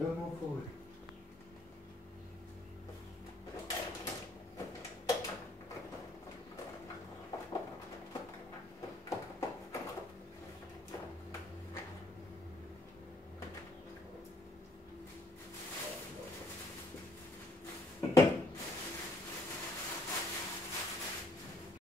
Don't move forward.